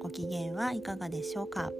ご機嫌はいかがでしょうか？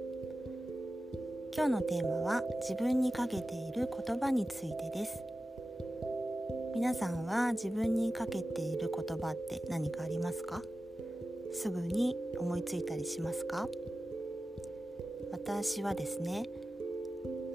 今日のテーマは自分にかけている言葉についてです。皆さんは自分にかけている言葉って何かありますか？すぐに思いついたりしますか？私はですね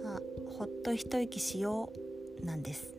あほっと一息しようなんです。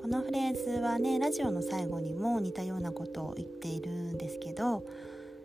このフレーズはねラジオの最後にも似たようなことを言っているんですけど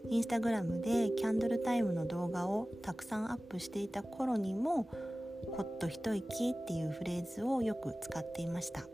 インスタグラムでキャンドルタイムの動画をたくさんアップしていた頃にも「ほっと一息」っていうフレーズをよく使っていました。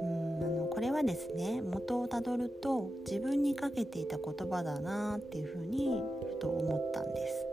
うんあのこれはですね元をたどると自分にかけていた言葉だなっていうふうにふと思ったんです。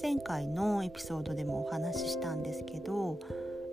前回のエピソードでもお話ししたんですけど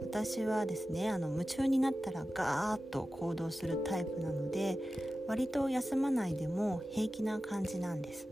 私はですねあの夢中になったらガーッと行動するタイプなので割と休まないでも平気な感じなんです。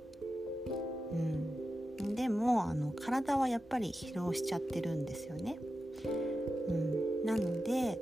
うん、でもあの体はやっぱり疲労しちゃってるんですよね。うん、なので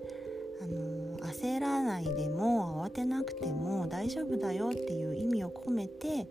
あの焦らないでも慌てなくても大丈夫だよっていう意味を込めて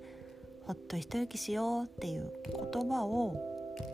ほっと一息しようっていう言葉を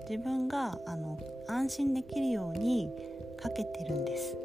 自分があの安心できるようにかけてるんです。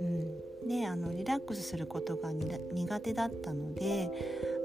うん、であのリラックスすることが苦手だったので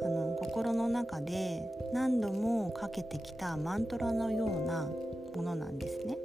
あの心の中で何度もかけてきたマントラのようなものなんですね。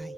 はい、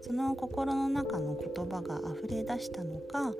その心の中の言葉が溢れ出したのか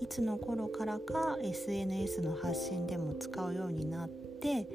いつの頃からか SNS の発信でも使うようになって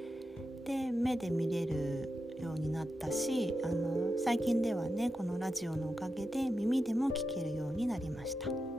で目で見れるようになったしあの最近ではねこのラジオのおかげで耳でも聞けるようになりました。うん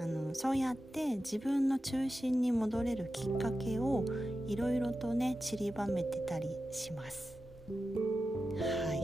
あのそうやって自分の中心に戻れるきっかけをいろいろとね散りばめてたりします。はい、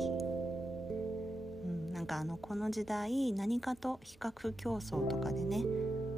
うん、なんかあのこの時代何かと比較競争とかでね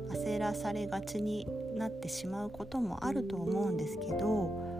焦らされがちになってしまうこともあると思うんですけど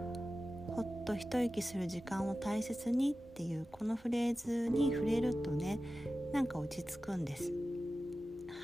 ほっと一息する時間を大切にっていうこのフレーズに触れるとねなんか落ち着くんです。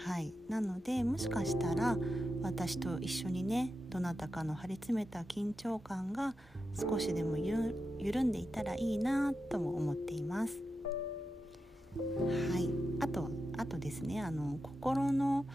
はい。なのでもしかしたら私と一緒にねどなたかの張り詰めた緊張感が少しでも緩んでいたらいいなとも思っています。はい。あとあとですねあの心の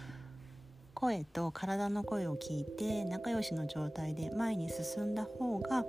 声と体の声を聞いて仲良しの状態で前に進んだ方が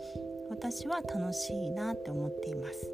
私は楽しいなって思っています。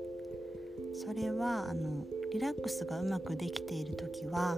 それはあのリラックスがうまくできている時は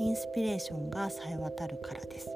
インスピレーションがさえ渡るからです、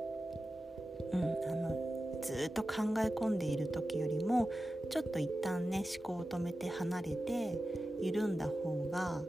うん、あのずっと考え込んでいる時よりもちょっと一旦ね思考を止めて離れて緩んだ方が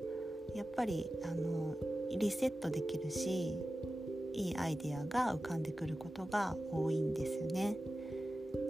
やっぱりあのリセットできるしいいアイデアが浮かんでくることが多いんですよね。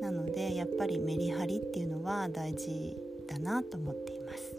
なのでやっぱりメリハリっていうのは大事だなと思っています。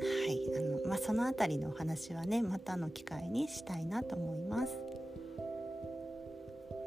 はいあのまあ、その辺りのお話はねまたの機会にしたいなと思います。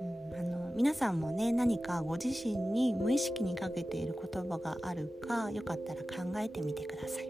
うん、あの皆さんもね何かご自身に無意識にかけている言葉があるかよかったら考えてみてください。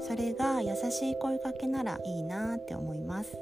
それが優しい声かけならいいなって思います。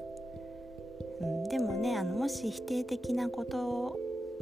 うん、でもねあのもし否定的なこと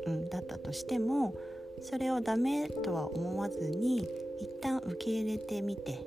うん、だったとしてもそれをダメとは思わずに一旦受け入れてみて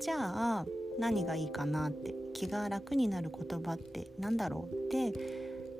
じゃあ何がいいかなって気が楽になる言葉って何だろうって、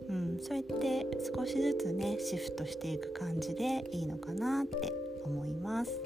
うん、そうやって少しずつねシフトしていく感じでいいのかなって思います。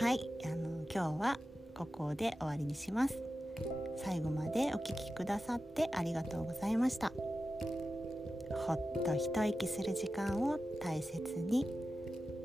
はいあの今日はここで終わりにします。最後までお聴きくださってありがとうございました。ほっと一息する時間を大切に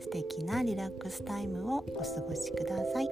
素敵なリラックスタイムをお過ごしください。